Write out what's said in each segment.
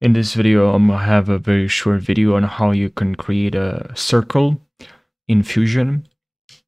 In this video, I'm gonna have a very short video on how you can create a circle in Fusion.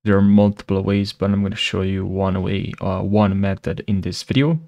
There are multiple ways, but I'm gonna show you one way, uh, one method in this video.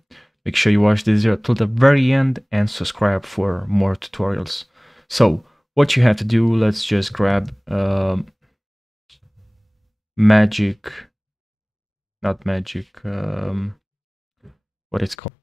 Make sure you watch this video till the very end and subscribe for more tutorials. So what you have to do, let's just grab um, magic, not magic, um, what it's called,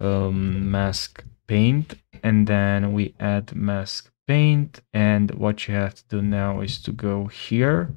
um, mask paint and then we add mask paint and what you have to do now is to go here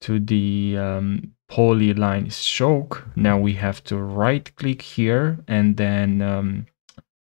to the um, polyline stroke. Now we have to right click here and then um,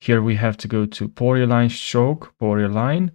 here we have to go to polyline stroke polyline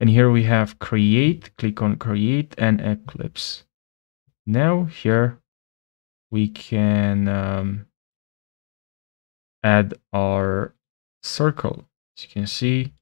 and here we have create click on create and eclipse. Now here we can um, add our circle as you can see.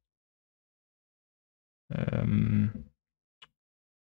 Um,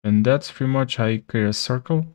and that's pretty much how you create a circle.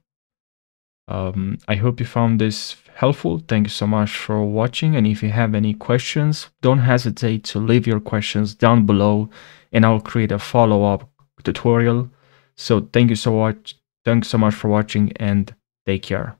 Um, i hope you found this helpful. Thank you so much for watching and if you have any questions don't hesitate to leave your questions down below and i'll create a follow-up tutorial. So thank you so much thanks so much for watching and take care